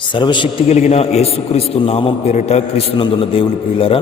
సర్వశక్తి కలిగిన యేసుక్రీస్తు నామం పేరిట క్రీస్తునందున్న దేవుని ప్రియులారా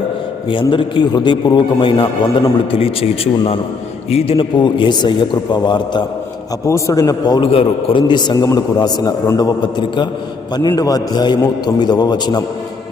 మీ అందరికీ హృదయపూర్వకమైన వందనములు తెలియచేయచ్చు ఉన్నాను. ఈ దినపు ఏసయ్య కృప వార్త అపోసడిన పౌలు గారు కొరింది సంగమునకు రాసిన రెండవ పత్రిక పన్నెండవ అధ్యాయము తొమ్మిదవ వచనం.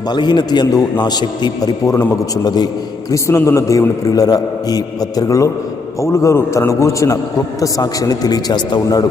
బలహీనత యందు నా శక్తి పరిపూర్ణమగుచున్నది. క్రీస్తునందున్న దేవుని ప్రియులరా ఈ పత్రికలో పౌలు గారు తనను గూర్చిన క్లుప్త సాక్ష్యాన్ని తెలియచేస్తూ ఉన్నాడు.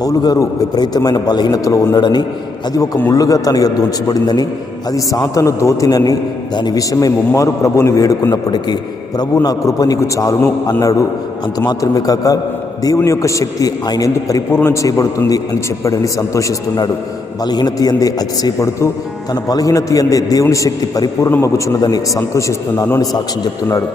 పౌలు గారు విపరీతమైన బలహీనతలో ఉన్నాడని అది ఒక ముళ్ళుగా తన యొద్ ఉంచబడిందని అది సాతను దోతినని దాని విషయమై ముమ్మారు ప్రభువుని వేడుకున్నప్పటికీ ప్రభు నా కృప నీకు చాలును అన్నాడు. అంత మాత్రమే కాక దేవుని యొక్క శక్తి ఆయన ఎందు పరిపూర్ణం చేయబడుతుంది అని చెప్పాడని సంతోషిస్తున్నాడు. బలహీనత ఎందే అతిశయపడుతూ తన బలహీనత ఎందే దేవుని శక్తి పరిపూర్ణమగుచున్నదని సంతోషిస్తున్నాను అని సాక్ష్యం చెప్తున్నాడు.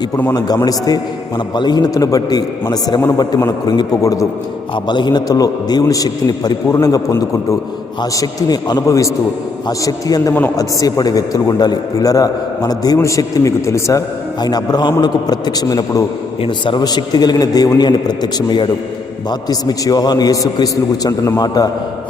ఇప్పుడు మనం గమనిస్తే మన బలహీనతను బట్టి మన శ్రమను బట్టి మనం కృంగిపోకూడదు. ఆ బలహీనతలో దేవుని శక్తిని పరిపూర్ణంగా పొందుకుంటూ ఆ శక్తిని అనుభవిస్తూ ఆ శక్తి అందే మనం అతిశయపడే వ్యక్తులు ఉండాలి. పిల్లరా మన దేవుని శక్తి మీకు తెలుసా? ఆయన అబ్రహామునకు ప్రత్యక్షమైనప్పుడు నేను సర్వశక్తి కలిగిన దేవుని అని ప్రత్యక్షమయ్యాడు. బాప్తిస్మిచ్చి యోహాను యేసుక్రీస్తుని గురించి అంటున్న మాట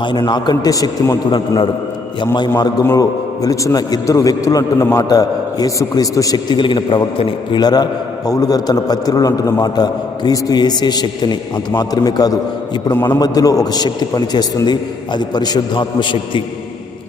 ఆయన నాకంటే శక్తిమంతుడు అంటున్నాడు. ఎంఐ మార్గంలో వెలుచున్న ఇద్దరు వ్యక్తులు అంటున్న మాట యేసుక్రీస్తు శక్తి కలిగిన ప్రవక్తని. ప్రియులరా పౌలు గారు తన పత్రికలు అంటున్న మాట క్రీస్తు ఏసే శక్తిని అంత మాత్రమే కాదు ఇప్పుడు మన మధ్యలో ఒక శక్తి పనిచేస్తుంది అది పరిశుద్ధాత్మ శక్తి.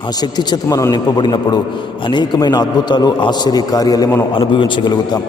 ఆ శక్తి చేత మనం నింపబడినప్పుడు అనేకమైన అద్భుతాలు ఆశ్చర్య కార్యాలే మనం అనుభవించగలుగుతాం.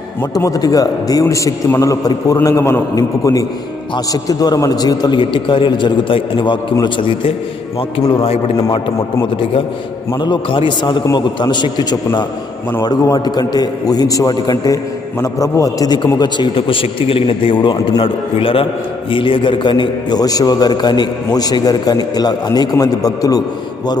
మొట్టమొదటిగా దేవుని శక్తి మనలో పరిపూర్ణంగా మనం నింపుకొని ఆ శక్తి ద్వారా మన జీవితంలో ఎట్టి కార్యాలు జరుగుతాయి అని వాక్యంలో చదివితే వాక్యంలో రాయబడిన మాట మొట్టమొదటిగా మనలో కార్యసాధకమగు తన శక్తి చొప్పున మనం అడుగు వాటి కంటే ఊహించే వాటి కంటే మన ప్రభు అత్యధికముగా చేయుటకు శక్తి కలిగిన దేవుడు అంటున్నాడు. వీళ్ళరా ఈలియా గారు కానీ యహోశివ గారు కానీ మోషే గారు కానీ ఇలా అనేక మంది భక్తులు వారు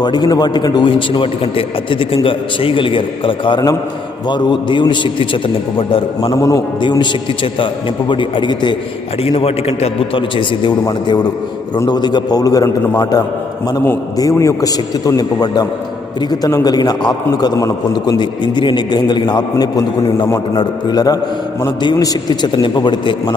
అడిగిన వాటికంటే ఊహించిన వాటికంటే అత్యధికంగా చేయగలిగారు. గల కారణం వారు దేవుని శక్తి చేత నింపబడ్డారు. మనమును దేవుని శక్తి చేత నింపబడి అడిగితే అడిగిన వాటికంటే అద్భుతాలు చేసే దేవుడు మన దేవుడు. రెండవదిగా పౌలు గారు అంటున్న మాట మనము దేవుని యొక్క శక్తితో నింపబడ్డాం. పిరిగితనం కలిగిన ఆత్మను కదా మనం పొందుకుంది. ఇంద్రియ నిగ్రహం కలిగిన ఆత్మనే పొందుకుని ఉన్నామంటున్నాడు ప్రియులరా. మన దేవుని శక్తి చేత నింపబడితే మన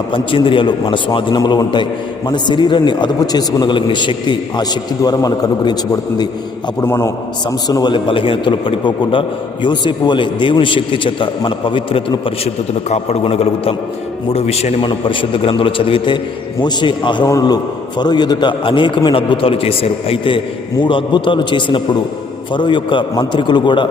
పంచేంద్రియాలు మన స్వాధీనంలో ఉంటాయి. మన శరీరాన్ని అదుపు చేసుకునగలిగిన శక్తి ఆ శక్తి ద్వారా మనకు అనుగ్రహించబడుతుంది. అప్పుడు మనం సంస్థను వలె బలహీనతలు పడిపోకుండా యోసేపు వలె దేవుని శక్తి చేత మన పవిత్రతను పరిశుద్ధతను కాపాడుకొనగలుగుతాం. మూడో విషయాన్ని మనం పరిశుద్ధ గ్రంథంలో చదివితే మోసే ఆహ్వానులు ఫరో ఎదుట అనేకమైన అద్భుతాలు చేశారు. అయితే మూడు అద్భుతాలు చేసినప్పుడు ఫరో యొక్క మంత్రికులు కూడా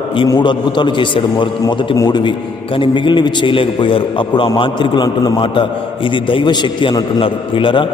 ఈ మూడు అద్భుతాలు చేశాడు మొదటి మూడువి. కానీ మిగిలినవి చేయలేకపోయారు. అప్పుడు ఆ మాంత్రికులు అంటున్న మాట ఇది దైవ శక్తి అని అంటున్నారు. ప్రియులరా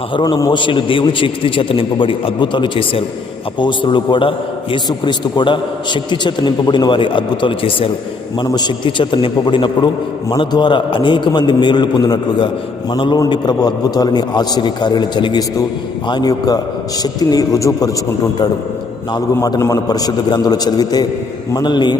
అహరోను మోషలు దేవుని శక్తి చేత నింపబడి అద్భుతాలు చేశారు. అపోస్తులు కూడా యేసుక్రీస్తు కూడా శక్తి చేత నింపబడిన వారి అద్భుతాలు చేశారు. మనము శక్తి చేత నింపబడినప్పుడు మన ద్వారా అనేక మంది మేలులు పొందినట్లుగా మనలో ఉండి ప్రభు అద్భుతాలని ఆశ్చర్య కార్యాలు జరిగిస్తూ ఆయన యొక్క శక్తిని రుజువుపరుచుకుంటుంటాడు నాలుగు మాటను మన పరిశుద్ధ గ్రంథంలో చదివితే మనల్ని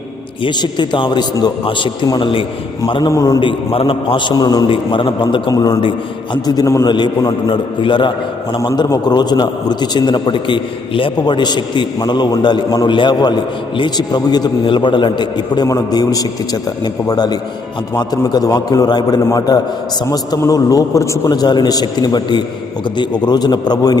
ఏ శక్తి అయితే ఆవరిస్తుందో ఆ శక్తి మనల్ని మరణము నుండి మరణ పాశముల నుండి మరణ బంధకముల నుండి అంత్యదినమున లేపును అంటున్నాడు. పిల్లరా మనమందరం ఒక రోజున మృతి చెందినప్పటికీ లేపబడే శక్తి మనలో ఉండాలి మనం లేవాలి లేచి ప్రభు ఎదురు నిలబడాలంటే ఇప్పుడే మనం దేవుని శక్తి చేత నింపబడాలి. అంత మాత్రమే కాదు వాక్యంలో రాయబడిన మాట సమస్తమును లోపరుచుకుని జాలిన శక్తిని బట్టి ఒక దే ఒక రోజున ప్రభు అయిన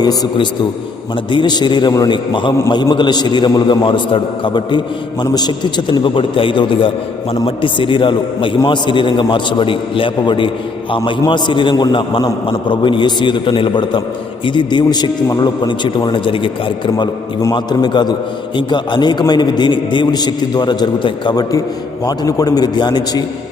యేసుక్రీస్తు మన దీన శరీరములని మహ మహిమగల శరీరములుగా మారుస్తాడు. కాబట్టి మనము శక్తి చేత పడితే ఐదవదిగా మన మట్టి శరీరాలు మహిమా శరీరంగా మార్చబడి లేపబడి ఆ మహిమా శరీరంగా ఉన్న మనం మన ప్రభుని యేసు ఎదుట నిలబడతాం. ఇది దేవుని శక్తి మనలో పనిచేయటం వలన జరిగే కార్యక్రమాలు. ఇవి మాత్రమే కాదు ఇంకా అనేకమైనవి దేని దేవుని శక్తి ద్వారా జరుగుతాయి. కాబట్టి వాటిని కూడా మీరు ధ్యానించి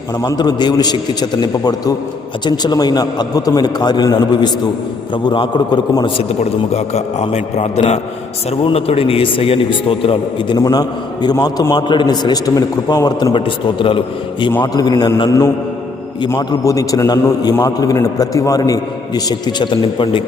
మనమందరం దేవుని శక్తి చేత నింపబడుతూ అచంచలమైన అద్భుతమైన కార్యాలను అనుభవిస్తూ ప్రభు రాకుడు కొరకు మనం సిద్ధపడదుము గాక. ఆమె ప్రార్థన. సర్వోన్నతుడైన ఏసయ్య నీకు స్తోత్రాలు. ఈ దినమున మీరు మాతో మాట్లాడిన శ్రేష్టమైన కృపావర్తను బట్టి స్తోత్రాలు. ఈ మాటలు వినిన నన్ను ఈ మాటలు బోధించిన నన్ను ఈ మాటలు వినిన ప్రతి వారిని ఈ శక్తి చేత నింపండి.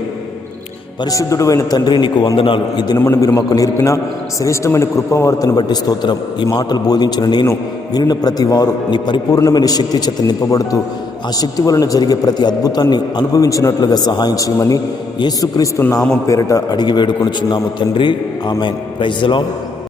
పరిశుద్ధుడు అయిన తండ్రి నీకు వందనాలు. ఈ దినమును మీరు మాకు నేర్పిన శ్రేష్టమైన కృపావార్తను బట్టి స్తోత్రం. ఈ మాటలు బోధించిన నేను వినిన ప్రతి వారు నీ పరిపూర్ణమైన శక్తి చేత నింపబడుతూ ఆ శక్తి వలన జరిగే ప్రతి అద్భుతాన్ని అనుభవించినట్లుగా సహాయం చేయమని యేసుక్రీస్తు నామం పేరిట అడిగి వేడుకొనుచున్నాము. తండ్రి ఆమె ప్రైజ్